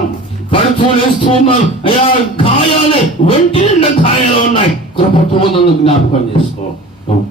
ఉన్నాను పడుతూ లేస్తూ ఉన్నాను అయ్యా గాయాలే ఒంటి నిండా గాయాలు ఉన్నాయి. కృపతో నన్ను జ్ఞాపకం చేసుకో.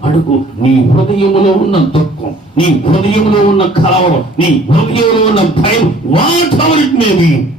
అడుగు. నీ హృదయంలో ఉన్న దుఃఖం నీ హృదయంలో ఉన్న కలవరం నీ హృదయంలో ఉన్న భయం వాట్ ఎవర్ ఇట్ మే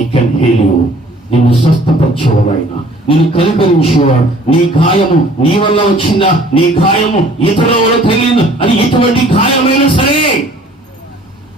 ఈ కెన్ హీల్ యూ నిన్ను స్వస్థపరిచేవాడు నిన్ను కనికరించేవాడు. నీ గాయము నీ వల్ల వచ్చిందా? నీ గాయము ఇతరుల వల్ల తెలియదు అని ఎటువంటి గాయమైనా సరే.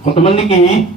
కొంతమందికి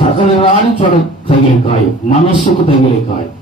తగలరాని చోట తగిలే గాయం మనస్సుకు తగిలే గాయం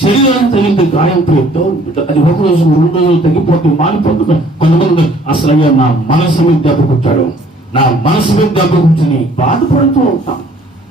శరీరానికి తగిలితే గాయం ప్రేతో అది ఒక రోజు రెండు రోజులు తగ్గిపోతే మానిపోతుంది. కొంతమంది అసలు అయ్యా నా మనసు మీద దెబ్బ కొట్టాడు. నా మనసు మీద దెబ్బ కూర్చుని బాధపడుతూ ఉంటాం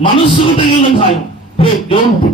మనస్సుకు తగిలిన గాయం. ఏ దేవుని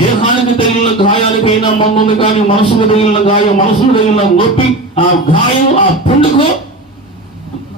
దేహానికి తగిలిన గాయాలకైనా మందుంది కానీ మనసుకు తగిలిన గాయం మనసుకు తగిలిన నొప్పి ఆ గాయం ఆ పుండుకు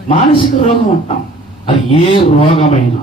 మానసిక రోగం అంటాం. అది ఏ రోగమైనా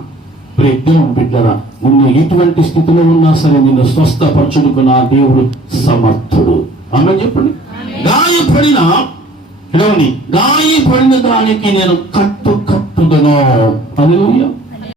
ప్రయత్నం బిడ్డరా నిన్ను ఎటువంటి స్థితిలో ఉన్నా సరే నిన్ను స్వస్థపరచుడుకు నా దేవుడు సమర్థుడు. అమ్మ చెప్పండి. గాయపడిన గాయపడిన దానికి నేను కట్టు కట్టుదను హల్లెలూయా.